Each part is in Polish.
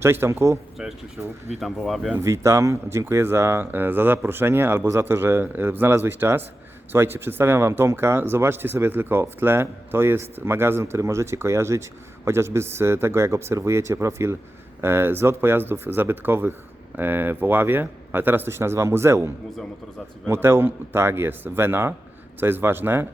Cześć Tomku, Cześć Krzysiu, witam w Oławie. witam. Dziękuję za, e, za zaproszenie albo za to, że e, znalazłeś czas. Słuchajcie, przedstawiam Wam Tomka. Zobaczcie sobie tylko w tle. To jest magazyn, który możecie kojarzyć chociażby z tego, jak obserwujecie profil e, zlot pojazdów zabytkowych e, w Oławie, ale teraz to się nazywa Muzeum. Muzeum Motoryzacji Wena. Muzeum, tak jest, Wena, co jest ważne.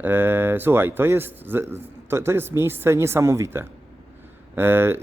E, słuchaj, to jest, to, to jest miejsce niesamowite. E,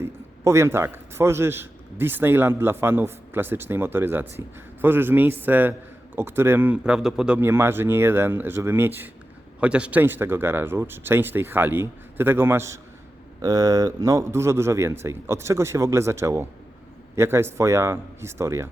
powiem tak, tworzysz Disneyland dla fanów klasycznej motoryzacji. Tworzysz miejsce, o którym prawdopodobnie marzy nie jeden, żeby mieć chociaż część tego garażu, czy część tej hali. Ty tego masz e, no, dużo, dużo więcej. Od czego się w ogóle zaczęło? Jaka jest Twoja historia?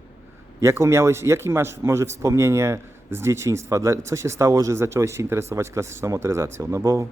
Jaką miałeś, jaki masz może wspomnienie z dzieciństwa? Co się stało, że zacząłeś się interesować klasyczną motoryzacją? No bo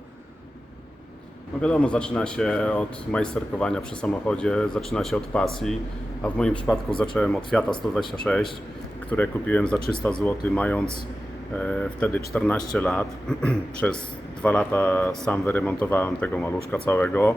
No wiadomo, zaczyna się od majsterkowania przy samochodzie, zaczyna się od pasji, a w moim przypadku zacząłem od Fiata 126, które kupiłem za 300 zł, mając e, wtedy 14 lat. Przez dwa lata sam wyremontowałem tego maluszka całego.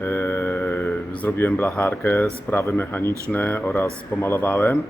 E, zrobiłem blacharkę, sprawy mechaniczne oraz pomalowałem.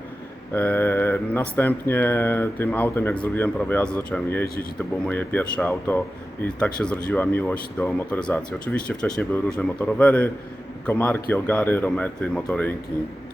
E, Następnie tym autem, jak zrobiłem prawo jazdy, zacząłem jeździć i to było moje pierwsze auto i tak się zrodziła miłość do motoryzacji. Oczywiście wcześniej były różne motorowery, komarki, ogary, romety, motorynki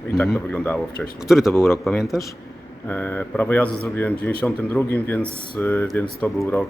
i tak to wyglądało wcześniej. który to był rok, pamiętasz? E, Prawo jazdy zrobiłem w 92, więc, e, więc to był rok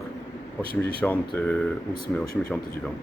88, 89.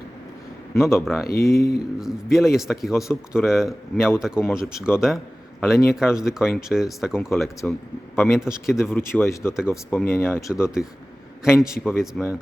No dobra, i wiele jest takich osób, które miały taką może przygodę, ale nie każdy kończy z taką kolekcją. Pamiętasz, kiedy wróciłeś do tego wspomnienia, czy do tych chęci, powiedzmy,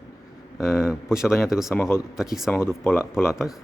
e, posiadania tego samochodu, takich samochodów po, po latach?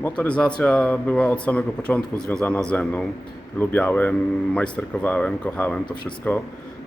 Motoryzacja była od samego początku związana ze mną. Lubiałem, majsterkowałem, kochałem to wszystko.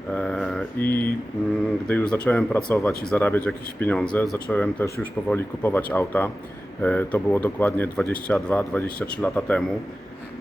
E, I mm, gdy już zacząłem pracować i zarabiać jakieś pieniądze, zacząłem też już powoli kupować auta. E, To było dokładnie 22-23 lata temu.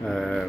E,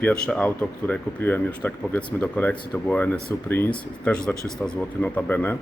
Pierwsze auto, które kupiłem już tak powiedzmy do kolekcji, to było NSU Prince, też za 300 zł notabene.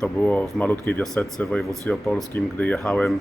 To było w malutkiej wioseczce w województwie opolskim, gdy jechałem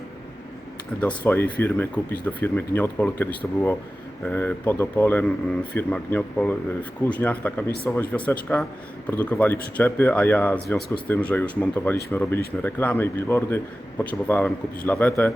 do swojej firmy, kupić do firmy Gniotpol. Kiedyś to było e, pod Opolem, m, firma Gniotpol e, w Kuźniach, taka miejscowość, wioseczka. Produkowali przyczepy, a ja w związku z tym, że już montowaliśmy, robiliśmy reklamy i billboardy, potrzebowałem kupić lawetę.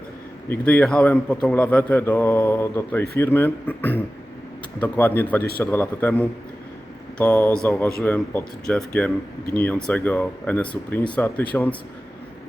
I gdy jechałem po tą lawetę do, do tej firmy, dokładnie 22 lata temu, to zauważyłem pod drzewkiem gnijącego NSU Prince'a 1000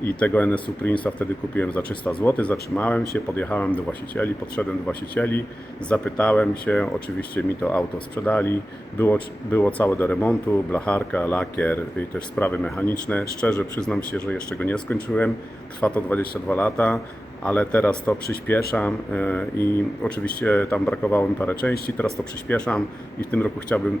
i tego NSU Prince'a wtedy kupiłem za 300 zł. Zatrzymałem się, podjechałem do właścicieli, podszedłem do właścicieli, zapytałem się, oczywiście mi to auto sprzedali. Było, było całe do remontu, blacharka, lakier i też sprawy mechaniczne. Szczerze przyznam się, że jeszcze go nie skończyłem. Trwa to 22 lata. Ale teraz to przyspieszam yy, i oczywiście tam brakowało mi parę części, teraz to przyspieszam i w tym roku chciałbym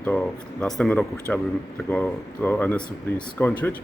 to, w następnym roku chciałbym tego to NSU Prince skończyć.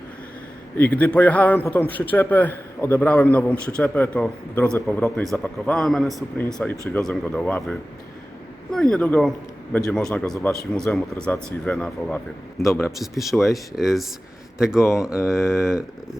I gdy pojechałem po tą przyczepę, odebrałem nową przyczepę, to w drodze powrotnej zapakowałem NSU Prince'a i przywiozłem go do Ławy. No i niedługo będzie można go zobaczyć w Muzeum Motoryzacji Wena w Oławie. Dobra, przyspieszyłeś y, z tego e,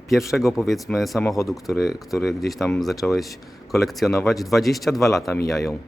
pierwszego, powiedzmy, samochodu, który, który gdzieś tam zacząłeś kolekcjonować. 22 lata mijają.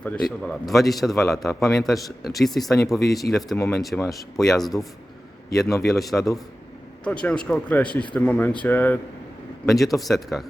22 lata. 22 lata. Pamiętasz, czy jesteś w stanie powiedzieć, ile w tym momencie masz pojazdów? Jedno wielośladów? To ciężko określić w tym momencie. Będzie to w setkach.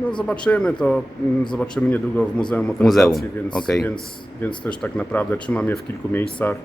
No zobaczymy to, mm, zobaczymy niedługo w Muzeum Motoryzacji, Muzeum, więc, okej. więc, więc też tak naprawdę trzymam je w kilku miejscach.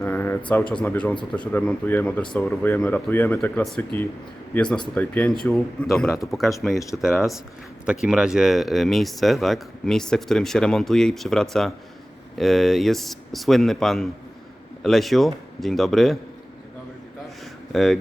E, cały czas na bieżąco też remontujemy, odrestaurowujemy, ratujemy te klasyki. Jest nas tutaj pięciu. Dobra, to pokażmy jeszcze teraz. W takim razie e, miejsce, tak? Miejsce, w którym się remontuje i przywraca. e, Jest słynny pan Lesiu. Dzień dobry.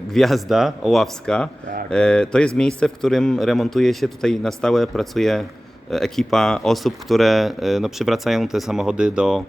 Gwiazda Oławska. Tak. To jest miejsce, w którym remontuje się tutaj na stałe, pracuje ekipa osób, które no, przywracają te samochody do,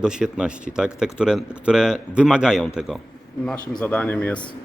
do świetności, tak? Te, które, które wymagają tego. Naszym zadaniem jest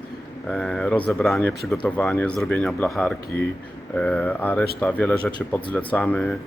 e, rozebranie, przygotowanie, zrobienia blacharki, e, a reszta wiele rzeczy podzlecamy.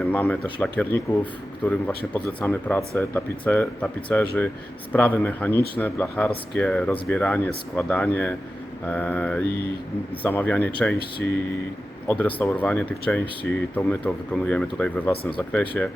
E, Mamy też lakierników, którym właśnie podzlecamy pracę, tapice, tapicerzy, sprawy mechaniczne, blacharskie, rozbieranie, składanie e, i zamawianie części, odrestaurowanie tych części. To my to wykonujemy tutaj we własnym zakresie.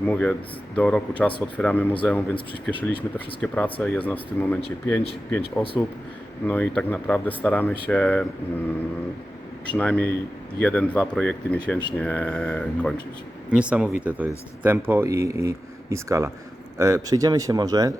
Mówię, do roku czasu otwieramy muzeum, więc przyspieszyliśmy te wszystkie prace. Jest nas w tym momencie 5, 5 osób. No i tak naprawdę staramy się mm, przynajmniej jeden, dwa projekty miesięcznie kończyć. Niesamowite to jest tempo i, i, i skala. E, przejdziemy się może, e,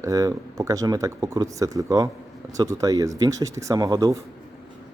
pokażemy tak pokrótce tylko, co tutaj jest. Większość tych samochodów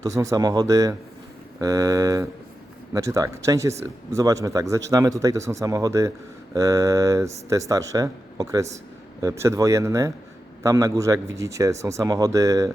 to są samochody, e, znaczy tak, część jest, zobaczmy tak, zaczynamy tutaj, to są samochody e, te starsze, okres e, przedwojenny. Tam na górze, jak widzicie, są samochody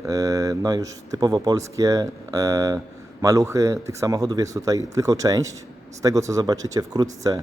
e, no już typowo polskie, e, maluchy. Tych samochodów jest tutaj tylko część. Z tego, co zobaczycie wkrótce,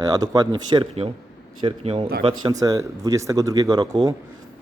e, a dokładnie w sierpniu, w sierpniu Tak. 2022 roku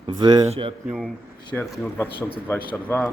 w... W sierpniu, w sierpniu 2022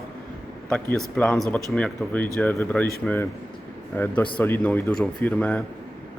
taki jest plan, zobaczymy jak to wyjdzie. Wybraliśmy dość solidną i dużą firmę,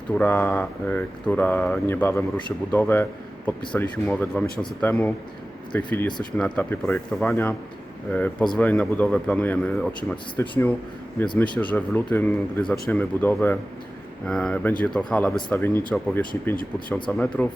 która, e, która niebawem ruszy budowę. Podpisaliśmy umowę dwa miesiące temu. W tej chwili jesteśmy na etapie projektowania. E, Pozwolenie na budowę planujemy otrzymać w styczniu, więc myślę, że w lutym, gdy zaczniemy budowę, e, będzie to hala wystawiennicza o powierzchni 5,5 tysiąca metrów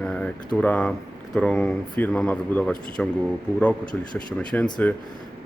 e, która, którą firma ma wybudować w przeciągu pół roku, czyli 6 miesięcy.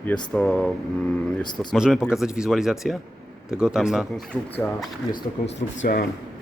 Jest to, mm, jest to Możemy pokazać wizualizację tego tam jest na... to konstrukcja, jest to konstrukcja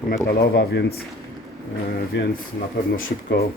metalowa, więc, e, więc na pewno szybko,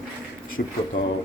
szybko to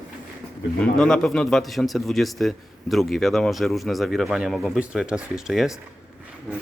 wykonają. No na pewno 2022. Wiadomo, że różne zawirowania mogą być, trochę czasu jeszcze jest.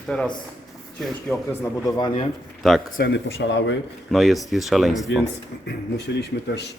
Teraz ciężki okres na budowanie, Tak, ceny poszalały, no jest, jest szaleństwo. więc musieliśmy też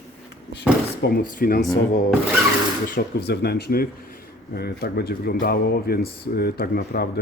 się wspomóc finansowo e, ze środków zewnętrznych. E, Tak będzie wyglądało, więc e, tak naprawdę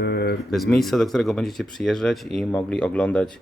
To jest miejsce, do którego będziecie przyjeżdżać i mogli oglądać.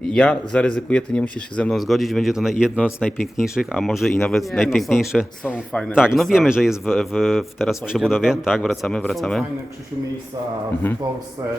Ja zaryzykuję, ty nie musisz się ze mną zgodzić, będzie to jedno z najpiękniejszych, a może i nawet Nie, najpiękniejsze. No są, są fajne tak, no miejsca. wiemy, że jest w, w, w teraz w przebudowie. Tak, wracamy, wracamy. Mhm. Są fajne, Krzysiu, miejsca w Polsce.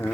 E,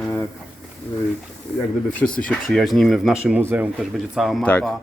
y, jak gdyby wszyscy się przyjaźnimy. W naszym muzeum też będzie cała mapa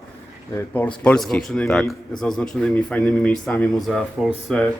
e, Polski Tak. Polskich, z, oznaczonymi, tak. z oznaczonymi fajnymi miejscami muzea w Polsce.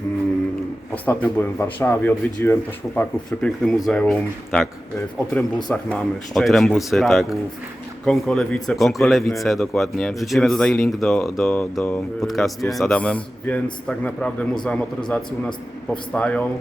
Mm, Ostatnio byłem w Warszawie, odwiedziłem też chłopaków, przepiękne muzeum. Tak. E, W Otrębusach mamy Szczecin, Otrębusy, tak. Kraków, Konkolewice. Konkolewice, przepiękne. dokładnie. Wrzucimy Więc- tutaj link do, do, do podcastu Więc- z Adamem. Więc tak naprawdę muzea motoryzacji u nas powstają,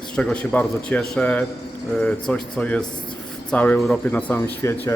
z czego się bardzo cieszę. E, Coś, co jest w całej Europie, na całym świecie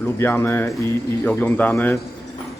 lubiane i, i oglądane.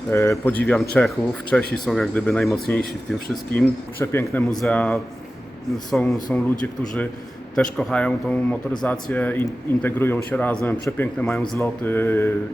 E, Podziwiam Czechów. Czesi są jak gdyby najmocniejsi w tym wszystkim. Przepiękne muzea. Są, są ludzie, którzy też kochają tą motoryzację, in, integrują się razem. Przepiękne mają zloty,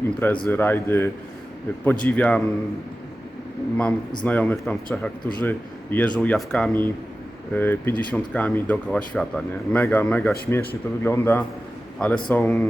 imprezy, rajdy. Podziwiam Mam znajomych tam w Czechach, którzy jeżdżą jawkami, y, pięćdziesiątkami dookoła świata. Nie? Mega, mega śmiesznie to wygląda, ale są,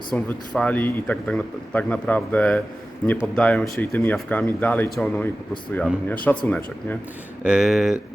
są wytrwali i tak, tak, tak naprawdę nie poddają się i tymi jawkami dalej ciągną i po prostu jadą. Nie? Szacuneczek. Nie? E,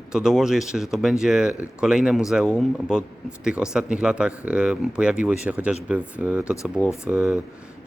To dołożę jeszcze, że to będzie kolejne muzeum, bo w tych ostatnich latach e, pojawiły się chociażby w, to, co było w,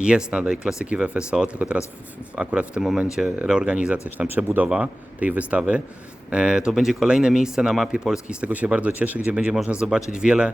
jest nadal klasyki w FSO, tylko teraz w, w, akurat w tym momencie reorganizacja, czy tam przebudowa tej wystawy. E, To będzie kolejne miejsce na mapie Polski, z tego się bardzo cieszę, gdzie będzie można zobaczyć wiele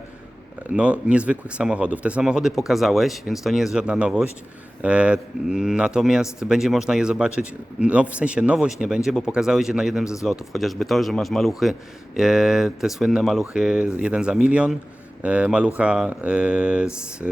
no, niezwykłych samochodów. Te samochody pokazałeś, więc to nie jest żadna nowość. E, natomiast będzie można je zobaczyć, no w sensie nowość nie będzie, bo pokazałeś je na jednym ze zlotów. Chociażby to, że masz maluchy, e, te słynne maluchy jeden za milion, e, malucha, e, z, e,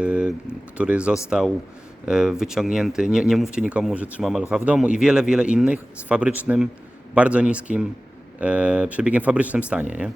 który został e, wyciągnięty, nie, nie mówcie nikomu, że trzyma malucha w domu i wiele, wiele innych z fabrycznym, bardzo niskim e, przebiegiem fabrycznym stanie. Nie?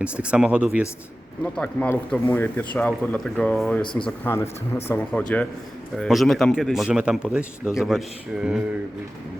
Więc tych samochodów jest No tak, Maluch to moje pierwsze auto, dlatego jestem zakochany w tym samochodzie. E, Możemy tam, Kiedyś- możemy tam podejść? Do. Kiedyś, e,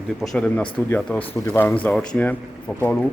gdy poszedłem na studia, to studiowałem zaocznie w Opolu,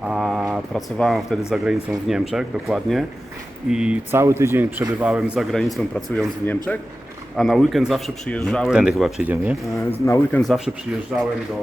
a pracowałem wtedy za granicą w Niemczech dokładnie i cały tydzień przebywałem za granicą pracując w Niemczech, a na weekend zawsze przyjeżdżałem, Tędy chyba przyjdziemy, nie? e, na weekend zawsze przyjeżdżałem do,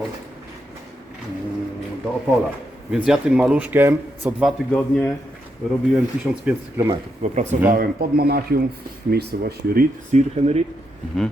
mm, do Opola. Więc ja tym maluszkiem co dwa tygodnie robiłem 1500 km, bo pracowałem pod Monachium w miejscowości Ried, Sirchenried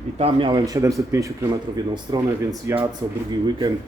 i tam miałem 750 km w jedną stronę, więc ja co drugi weekend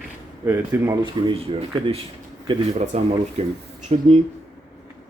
y, tym maluszkiem jeździłem. Kiedyś, kiedyś wracałem maluszkiem 3 dni,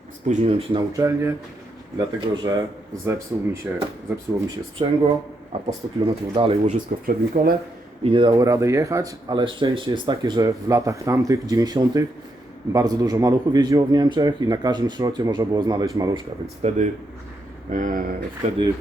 spóźniłem się na uczelnię, dlatego że zepsuł mi się, zepsuło mi się sprzęgło, a po 100 km dalej łożysko w przednim kole i nie dało rady jechać, ale szczęście jest takie, że w latach tamtych, 90. bardzo dużo maluchów jeździło w Niemczech i na każdym szrocie można było znaleźć maluszka, więc wtedy, e, wtedy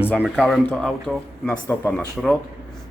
zamykałem to auto na stopa na szrot,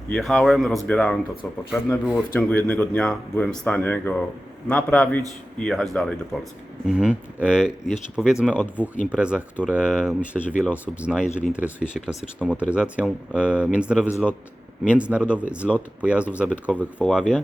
jechałem, rozbierałem to co potrzebne było, w ciągu jednego dnia byłem w stanie go naprawić i jechać dalej do Polski. Mhm. E, Jeszcze powiedzmy o dwóch imprezach, które myślę, że wiele osób zna, jeżeli interesuje się klasyczną motoryzacją. E, Międzynarodowy zlot, międzynarodowy zlot pojazdów zabytkowych w Oławie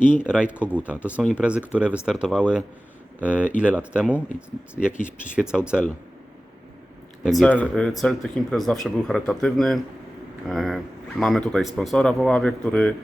i Rajd Koguta. To są imprezy, które wystartowały e, ile lat temu? I Jakiś przyświecał cel? Jak Cel, y, cel tych imprez zawsze był charytatywny. E, Mamy tutaj sponsora w Oławie, który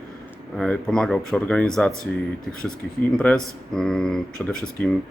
e, pomagał przy organizacji tych wszystkich imprez. Mm, Przede wszystkim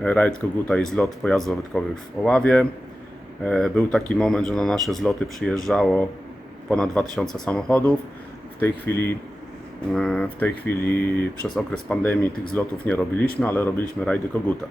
e, rajd Koguta i zlot pojazdów zabytkowych w Oławie. E, Był taki moment, że na nasze zloty przyjeżdżało ponad 2000 samochodów. W tej chwili e, w tej chwili przez okres pandemii tych zlotów nie robiliśmy, ale robiliśmy rajdy Koguta.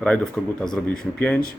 Rajdów Koguta zrobiliśmy 5.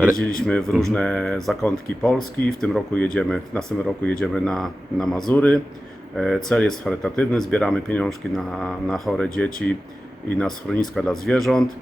Jeździliśmy w różne zakątki Polski. W tym roku jedziemy, w następnym roku jedziemy na, na Mazury. E, Cel jest charytatywny, zbieramy pieniążki na, na chore dzieci i na schroniska dla zwierząt. E,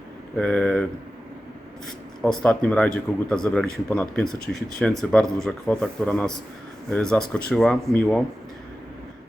W ostatnim rajdzie Koguta zebraliśmy ponad 530 tysięcy, bardzo duża kwota, która nas e, zaskoczyła miło.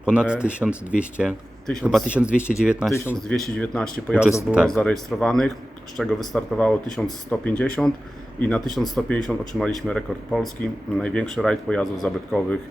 Ponad e, 1200, tysiąc- chyba 1219. 1219 pojazdów Uczest- było tak. zarejestrowanych, z czego wystartowało 1150 i na 1150 otrzymaliśmy rekord polski, największy rajd pojazdów zabytkowych e,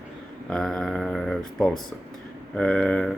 w Polsce. E,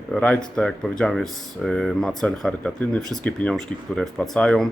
Rajd, tak jak powiedziałem, jest, e, ma cel charytatywny. Wszystkie pieniążki, które wpłacają,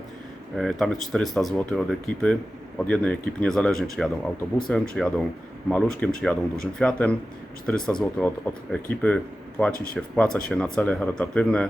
e, tam jest 400 zł od ekipy, od jednej ekipy, niezależnie czy jadą autobusem, czy jadą maluszkiem, czy jadą dużym Fiatem. 400 zł od, od ekipy płaci się, wpłaca się na cele charytatywne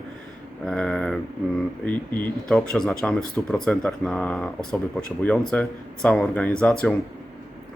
e, mm, i, i, i to przeznaczamy w 100% na osoby potrzebujące. Całą organizacją,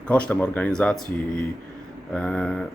kosztem organizacji e,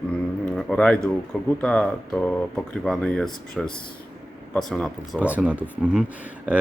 mm, rajdu Koguta to pokrywany jest przez pasjonatów z Oławy. Pasjonatów. Mhm. E,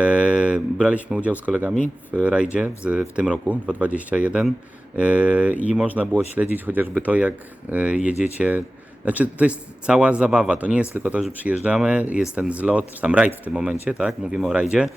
braliśmy udział z kolegami w rajdzie w, w tym roku, 2021 e, i można było śledzić chociażby to, jak e, jedziecie. Znaczy, to jest cała zabawa. To nie jest tylko to, że przyjeżdżamy, jest ten zlot, czy tam rajd w tym momencie, tak? Mówimy o rajdzie,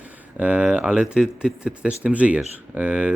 ale ty, ty, ty też tym żyjesz.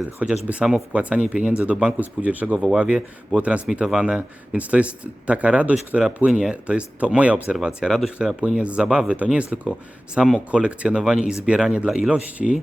E, chociażby samo wpłacanie pieniędzy do Banku Spółdzielczego w Oławie było transmitowane, więc to jest taka radość, która płynie, to jest to moja obserwacja, radość, która płynie z zabawy, to nie jest tylko samo kolekcjonowanie i zbieranie dla ilości,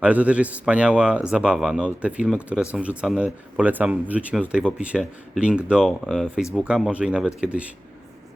ale to też jest wspaniała zabawa. No, te filmy, które są wrzucane, polecam, wrzucimy tutaj w opisie link do e, Facebooka, może i nawet kiedyś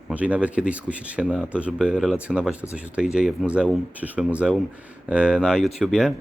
może i nawet kiedyś skusisz się na to, żeby relacjonować to, co się tutaj dzieje w muzeum, przyszłym muzeum e, na YouTubie. E,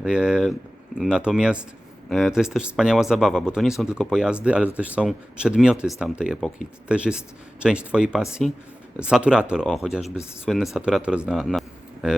Natomiast e, to jest też wspaniała zabawa, bo to nie są tylko pojazdy, ale to też są przedmioty z tamtej epoki. To też jest część Twojej pasji. Saturator, o, chociażby słynny saturator na, na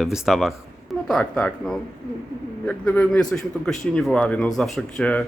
wystawach. No tak, tak. No, jak gdyby my jesteśmy tu gościnni w Oławie, no zawsze gdzie,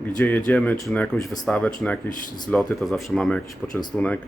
gdzie jedziemy, czy na jakąś wystawę, czy na jakieś zloty, to zawsze mamy jakiś poczęstunek.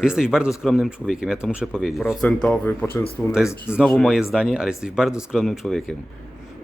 Ty jesteś bardzo skromnym człowiekiem, ja to muszę powiedzieć. procentowy poczęstunek. To jest czy- znowu czy- moje zdanie, ale jesteś bardzo skromnym człowiekiem.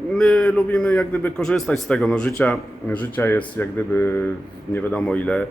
My lubimy jak gdyby korzystać z tego, no życia, życia jest jak gdyby nie wiadomo ile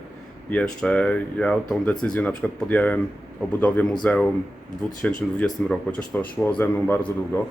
jeszcze. Ja tą decyzję na przykład podjąłem o budowie muzeum w 2020 roku, chociaż to szło ze mną bardzo długo,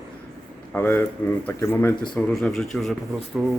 ale mm, takie momenty są różne w życiu, że po prostu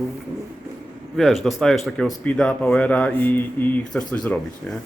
wiesz, dostajesz takiego speeda, powera i, i chcesz coś zrobić, nie?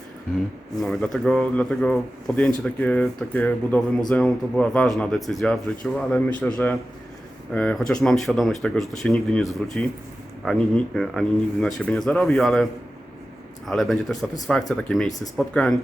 No i dlatego, dlatego podjęcie takie, takie budowy muzeum to była ważna decyzja w życiu, ale myślę, że e, chociaż mam świadomość tego, że to się nigdy nie zwróci, ani, ni- e, ani nigdy na siebie nie zarobi, ale, ale będzie też satysfakcja, takie miejsce spotkań,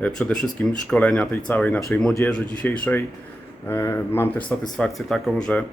e, przede wszystkim szkolenia tej całej naszej młodzieży dzisiejszej. E, Mam też satysfakcję taką, że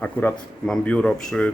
akurat mam biuro przy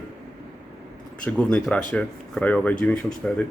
przy głównej trasie krajowej 94 e,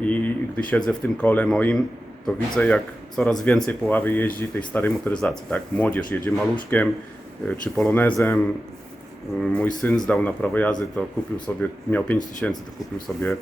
i gdy siedzę w tym kole moim, to widzę jak coraz więcej po ławie jeździ tej starej motoryzacji, tak? Młodzież jedzie maluszkiem e, czy polonezem. Mm, Mój syn zdał na prawo jazdy, to kupił sobie, miał 5 tysięcy, to kupił sobie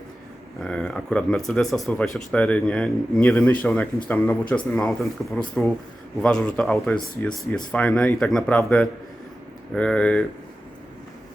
e, akurat Mercedesa 124, nie? nie wymyślał na jakimś tam nowoczesnym autem, tylko po prostu uważał, że to auto jest, jest, jest fajne i tak naprawdę e,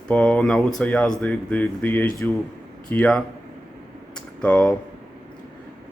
po nauce jazdy, gdy, gdy jeździł Kia, to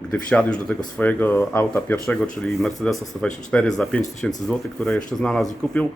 gdy wsiadł już do tego swojego auta pierwszego, czyli Mercedesa 124 za 5000 zł, które jeszcze znalazł i kupił,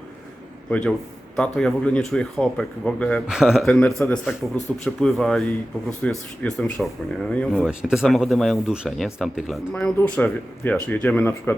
powiedział, tato, ja w ogóle nie czuję hopek, w ogóle ten Mercedes tak po prostu przepływa i po prostu jest, jestem w szoku, nie? I on No właśnie, te samochody mają duszę, nie? Z tamtych lat. mają duszę, wie- wiesz, jedziemy na przykład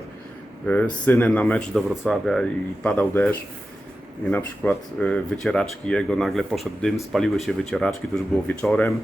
e, z synem na mecz do Wrocławia i padał deszcz i na przykład e, wycieraczki jego, nagle poszedł dym, spaliły się wycieraczki, to już było wieczorem,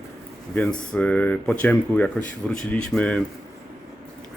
więc e, po ciemku jakoś wróciliśmy,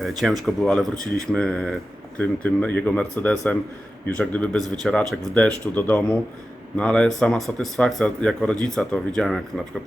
e, ciężko było, ale wróciliśmy tym, tym jego Mercedesem, już jak gdyby bez wycieraczek w deszczu do domu, no ale sama satysfakcja jako rodzica to widziałem, jak na przykład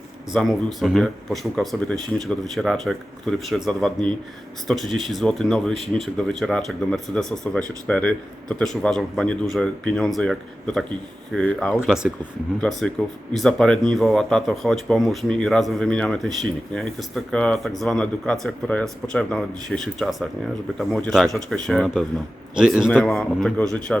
zamówił sobie, poszukał sobie ten silniczek do wycieraczek, który przyszedł za dwa dni, 130 zł nowy silniczek do wycieraczek do Mercedesa 124, to też uważam chyba nieduże pieniądze jak do takich y, aut Klasyków. Mhm. klasyków i za parę dni woła tato, chodź, pomóż mi i razem wymieniamy ten silnik, nie? I to jest taka tak zwana edukacja, która jest potrzebna w dzisiejszych czasach, nie? Żeby ta młodzież Tak, troszeczkę no się na pewno. Że- że to- odsunęła od mhm. tego życia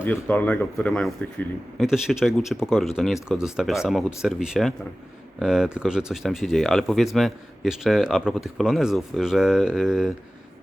wirtualnego, które mają w tej chwili. No i też się człowiek uczy pokory, że to nie jest tylko zostawiasz Tak. samochód w serwisie, Tak. E, tylko że coś tam się dzieje. Ale powiedzmy jeszcze a propos tych polonezów, że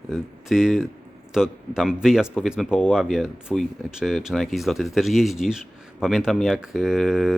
y, y, ty to tam wyjazd powiedzmy po Oławie twój, czy, czy na jakieś zloty, ty też jeździsz. Pamiętam jak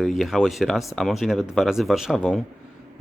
jechałeś raz, a może i nawet dwa razy Warszawą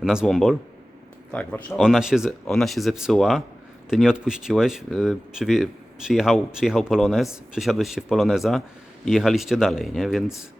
na Złombol. Tak, Warszawa. Ona się, ona się zepsuła, ty nie odpuściłeś, przywie, przyjechał, przyjechał Polonez, przesiadłeś się w Poloneza i jechaliście dalej, nie? Więc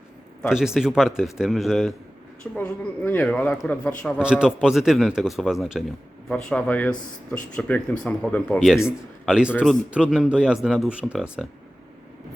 Tak. też jesteś uparty w tym, że Czy może, no nie wiem, ale akurat Warszawa, znaczy to w pozytywnym tego słowa znaczeniu Warszawa jest też przepięknym samochodem polskim. jest, ale jest trud, trudnym do jazdy na dłuższą trasę.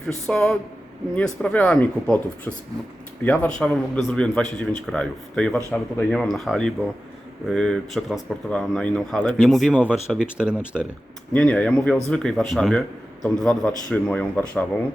Wiesz co, nie sprawiała mi kłopotów. Przez... Ja Warszawę w ogóle zrobiłem 29 krajów. Tej Warszawy tutaj nie mam na hali, bo yy, przetransportowałem na inną halę. Nie więc- mówimy o Warszawie 4 na 4 Nie, nie, ja mówię o zwykłej Warszawie, Mhm. tą 223 moją Warszawą.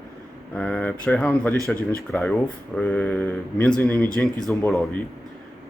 E, przejechałem 29 krajów, e, między innymi dzięki Zumbolowi.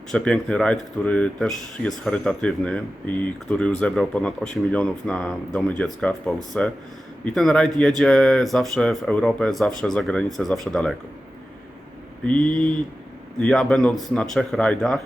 Przepiękny rajd, który też jest charytatywny i który już zebrał ponad 8 milionów na domy dziecka w Polsce. I ten rajd jedzie zawsze w Europę, zawsze za granicę, zawsze daleko. I ja będąc na trzech rajdach,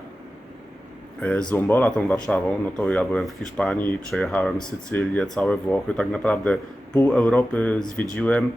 e, z Lombola tą Warszawą, no to ja byłem w Hiszpanii, przejechałem Sycylię, całe Włochy, tak naprawdę pół Europy zwiedziłem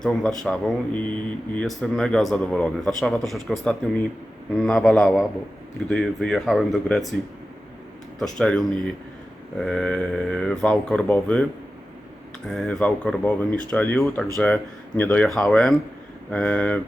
tą Warszawą i, i jestem mega zadowolony. Warszawa troszeczkę ostatnio mi nawalała, bo gdy wyjechałem do Grecji, to szczelił mi e, wał korbowy, e, wał korbowy mi szczelił, także nie dojechałem. E,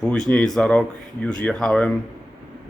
Później za rok już jechałem,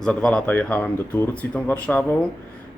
za dwa lata jechałem do Turcji tą Warszawą.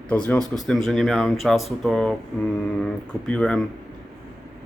To w związku z tym, że nie miałem czasu, to mm, kupiłem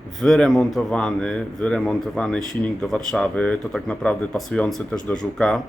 wyremontowany, wyremontowany silnik do Warszawy, to tak naprawdę pasujący też do Żuka,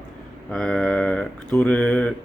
e, który,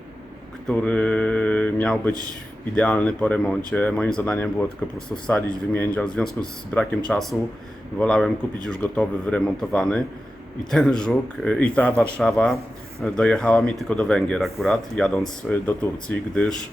który miał być idealny po remoncie. Moim zadaniem było tylko po prostu wsadzić, wymienić, ale w związku z brakiem czasu wolałem kupić już gotowy, wyremontowany. I ten Żuk y, i ta Warszawa y, dojechała mi tylko do Węgier akurat, jadąc do Turcji, gdyż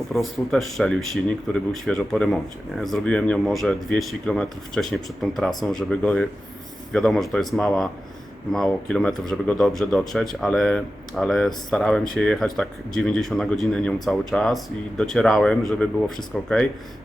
po prostu też strzelił silnik, który był świeżo po remoncie. Nie? Zrobiłem ją może 200 km wcześniej przed tą trasą, żeby go, wiadomo, że to jest mała, mało kilometrów, żeby go dobrze dotrzeć, ale, ale starałem się jechać tak 90 na godzinę nią cały czas i docierałem, żeby było wszystko ok,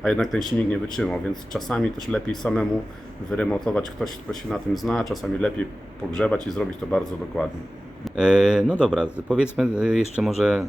a jednak ten silnik nie wytrzymał, więc czasami też lepiej samemu wyremontować ktoś, kto się na tym zna, czasami lepiej pogrzebać i zrobić to bardzo dokładnie. E, No dobra, powiedzmy e, jeszcze może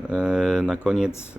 e, na koniec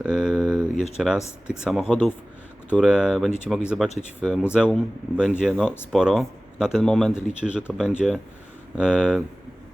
jeszcze raz tych samochodów, które będziecie mogli zobaczyć w muzeum, będzie no sporo. Na ten moment liczy, że to będzie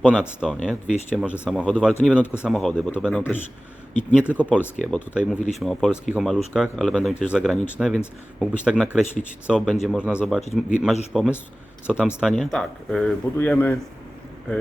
ponad 100, nie? 200 może samochodów, ale to nie będą tylko samochody, bo to będą też i nie tylko polskie, bo tutaj mówiliśmy o polskich, o maluszkach, ale będą i też zagraniczne, więc mógłbyś tak nakreślić, co będzie można zobaczyć. Masz już pomysł, co tam stanie? Tak, budujemy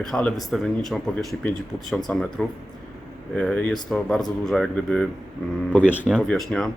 halę wystawienniczą o powierzchni 5,5 tysiąca metrów. Y, Jest to bardzo duża jak gdyby mm, Powierzchnia. powierzchnia,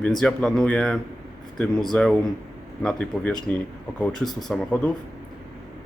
więc ja planuję w tym muzeum na tej powierzchni około 300 samochodów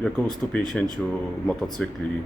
i około 150 motocykli,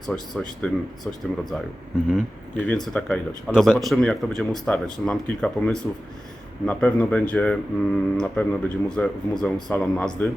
coś, coś, w tym, coś w tym rodzaju. Mhm. Mniej więcej taka ilość. Ale To zobaczymy, jak to będziemy ustawiać. Mam kilka pomysłów. Na pewno będzie, mm, na pewno będzie muze- w Muzeum Salon Mazdy.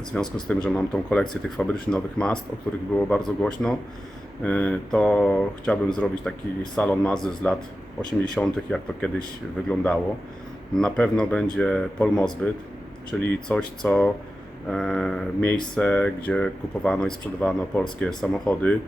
W związku z tym, że mam tą kolekcję tych fabrycznych nowych Mazd, o których było bardzo głośno, y, to chciałbym zrobić taki salon Mazdy z lat 80., jak to kiedyś wyglądało. Na pewno będzie polmozbyt, czyli coś, co e, miejsce, gdzie kupowano i sprzedawano polskie samochody,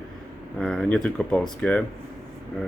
e, nie tylko polskie. E,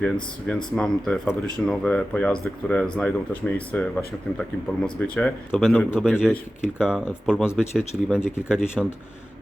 Więc, więc mam te fabryczne nowe pojazdy, które znajdą też miejsce właśnie w tym takim polmozbycie. To, będą, to będzie kiedyś- kilka w Polmozbycie, czyli będzie kilkadziesiąt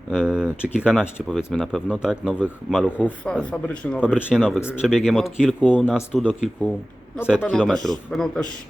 e, czy kilkanaście powiedzmy na pewno, tak? Nowych maluchów. Fa, fabrycznie nowych. Fabrycznie nowych, z przebiegiem No, od kilkunastu do kilkuset no będą kilometrów. Też, będą też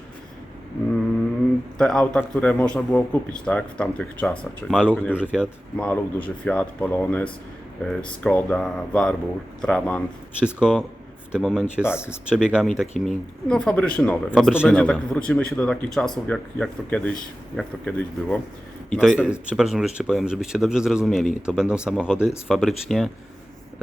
mm, te auta, które można było kupić tak, w tamtych czasach. Czyli Maluch, nie- duży Fiat. Maluch, duży Fiat, Polonez, e, Skoda, Warburg, Trabant. Wszystko tym momencie Tak. z, z przebiegami takimi. No fabrycznie nowe. Więc Fabrycznie to będzie tak, wrócimy się do takich czasów, jak, jak, to, kiedyś, jak to kiedyś było. I to, Następ- przepraszam, że jeszcze powiem, żebyście dobrze zrozumieli, to będą samochody z fabrycznie,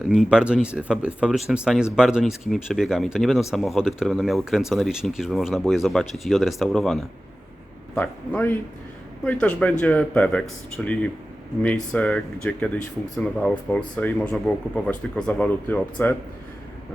ni- bardzo nis, w fabrycznym stanie z bardzo niskimi przebiegami. To nie będą samochody, które będą miały kręcone liczniki, żeby można było je zobaczyć i odrestaurowane. Tak, no i, no i też będzie Pewex, czyli miejsce, gdzie kiedyś funkcjonowało w Polsce i można było kupować tylko za waluty obce.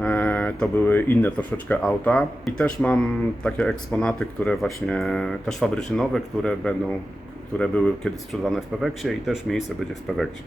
E, To były inne troszeczkę auta. I też mam takie eksponaty, które właśnie, też fabrycznie nowe, które będą, które były kiedyś sprzedawane w Peweksie i też miejsce będzie w Peweksie.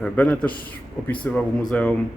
E, Będę też opisywał w muzeum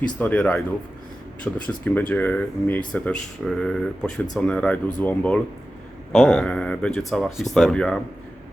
historię rajdów. Przede wszystkim będzie miejsce też y, poświęcone rajdu z Wombol. O! E, Będzie cała historia.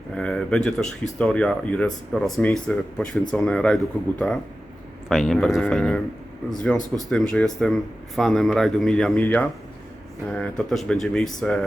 E, Będzie też historia i oraz miejsce poświęcone rajdu Koguta. Fajnie, bardzo E, fajnie. W związku z tym, że jestem fanem rajdu Milia Milia, e, to też będzie miejsce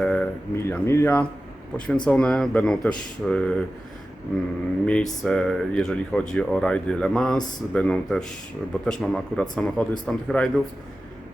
Milia Milia poświęcone. Będą też e, mm, miejsce, jeżeli chodzi o rajdy Le Mans, będą też, bo też mam akurat samochody z tamtych rajdów.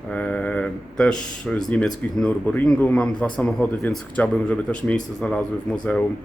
E, Też z niemieckich Nürburgringu mam dwa samochody, więc chciałbym, żeby też miejsce znalazły w muzeum.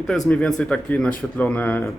I to jest mniej więcej takie naświetlone,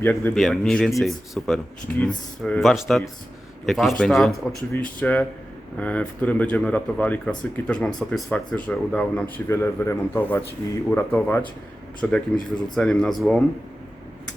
jak gdyby Wiem, mniej więcej, szkic, super. szkic, Mhm. Warsztat szkic. Jakiś Warsztat będzie? oczywiście, e, w którym będziemy ratowali klasyki. Też mam satysfakcję, że udało nam się wiele wyremontować i uratować przed jakimś wyrzuceniem na złom.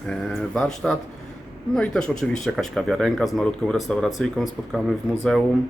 E, Warsztat. No i też oczywiście jakaś kawiarenka z malutką restauracyjką spotkamy w muzeum.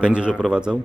Będziesz E, oprowadzał?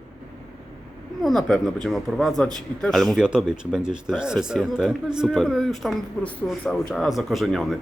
No na pewno będziemy oprowadzać i też... Ale mówię o tobie, czy będziesz też Też, sesję no te? będzie- Super. Już tam po prostu cały czas zakorzeniony.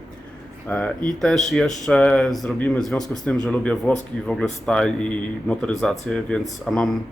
I też jeszcze zrobimy, w związku z tym, że lubię włoski w ogóle style i motoryzację, więc, a mam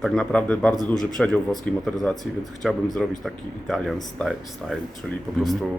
tak naprawdę bardzo duży przedział włoskiej motoryzacji, więc chciałbym zrobić taki Italian style, style czyli po prostu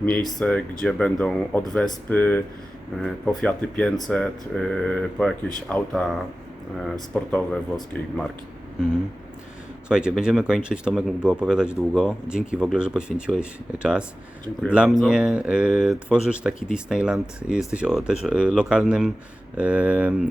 miejsce, gdzie będą od Wespy, e, po Fiaty 500, e, po jakieś auta e, sportowe włoskiej marki. Mhm. Słuchajcie, będziemy kończyć. Tomek mógłby opowiadać długo. Dzięki w ogóle, że poświęciłeś czas. Dziękuję Dla bardzo. mnie y, tworzysz taki Disneyland, jesteś o, też y, lokalnym y,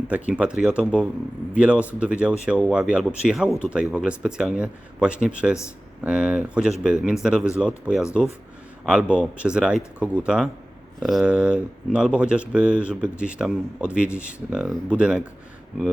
takim patriotą, bo wiele osób dowiedziało się o Ławie albo przyjechało tutaj w ogóle specjalnie właśnie przez y, chociażby międzynarodowy zlot pojazdów, albo przez rajd Koguta, y, no albo chociażby, żeby gdzieś tam odwiedzić budynek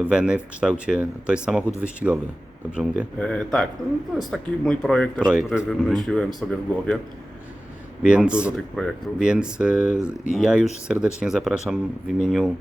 Weny w kształcie, to jest samochód wyścigowy, dobrze mówię? E, tak, no, to jest taki mój projekt, też, Projekt, który mhm. wymyśliłem sobie w głowie. Mam Więc dużo tych projektów. Więc y, ja już serdecznie zapraszam w imieniu,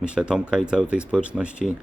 myślę, Tomka i całej tej społeczności.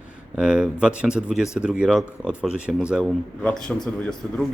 Y, 2022 rok otworzy się muzeum. 2022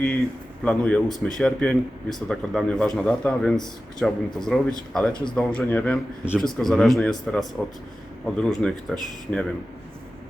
planuję 8 sierpień. Jest to taka dla mnie ważna data, więc chciałbym to zrobić, ale czy zdążę, nie wiem. Wszystko mhm. zależne jest teraz od, od różnych też, nie wiem,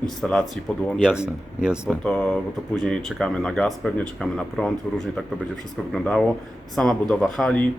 instalacji, podłączeń. Jasne, jasne. Bo to, bo to później czekamy na gaz, pewnie czekamy na prąd, różnie tak to będzie wszystko wyglądało. Sama budowa hali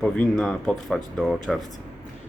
powinna potrwać do czerwca.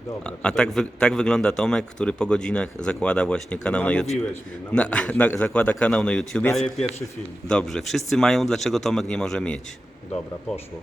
Dobra, A tak, wy, tak wygląda Tomek, który po godzinach zakłada właśnie kanał na YouTube. Namówiłeś mnie, Na, namówiłeś. na, zakłada kanał na YouTube. Daję pierwszy film. Dobrze, wszyscy mają, dlaczego Tomek nie może mieć. Dobra, poszło.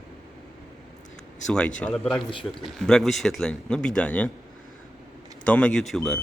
Słuchajcie, Ale brak wyświetleń. brak wyświetleń. No bida, nie? Tomek YouTuber.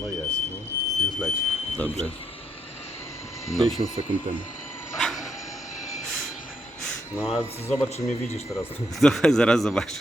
No jest, no. Już leci. Dobrze. No. 50 sekund temu. No a zobacz, czy mnie widzisz teraz. Zaraz zobacz.